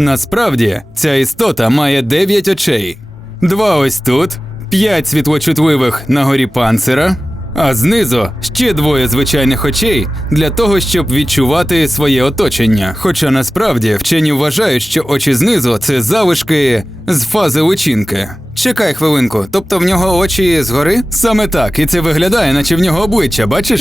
Насправді, ця істота має 9 очей. Два ось тут, 5 світлочутливих на горі панцира, а знизу ще двоє звичайних очей для того, щоб відчувати своє оточення. Хоча насправді вчені вважають, що очі знизу це залишки з фази личинки. Чекай хвилинку, тобто в нього очі згори? Саме так, і це виглядає, наче в нього обличчя, бачиш?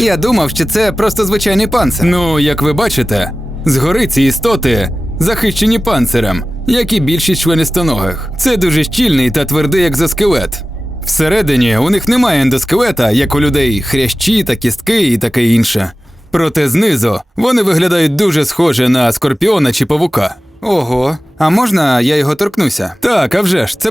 Я думав, що це просто звичайний панцир. Ну, як ви бачите, згори ці істоти захищені панцирем, як і більшість членистоногих. Це дуже щільний та твердий екзоскелет. Всередині у них немає ендоскелета, як у людей хрящі та кістки і таке інше. Проте знизу вони виглядають дуже схоже на скорпіона чи павука. Ого, а можна я його торкнуся? Так, а вже ж, це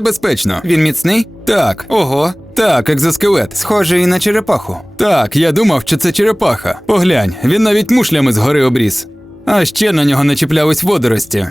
безпечно. Він міцний? Так. Ого. Так, екзоскелет. Схожий на черепаху. Так, я думав, що це черепаха. Поглянь, він навіть мушлями згори обріз. А ще на нього начіплялись водорості.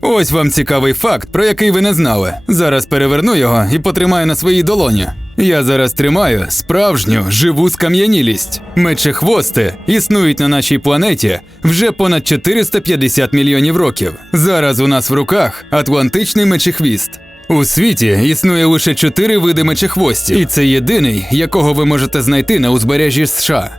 Ось вам цікавий факт, про який ви не знали. Зараз переверну його і потримаю на своїй долоні. Я зараз тримаю справжню живу скам'янілість. Мечехвости існують на нашій планеті вже понад 450 мільйонів років. Зараз у нас в руках атлантичний мечехвіст. У світі існує лише чотири види мечехвостів, і це єдиний, якого ви можете знайти на узбережжі США.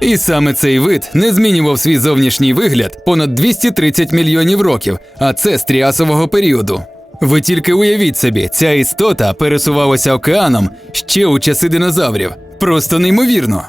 І саме цей вид не змінював свій зовнішній вигляд понад 230 мільйонів років, а це з тріасового періоду. Ви тільки уявіть собі, ця істота пересувалася океаном ще у часи динозаврів. Просто неймовірно.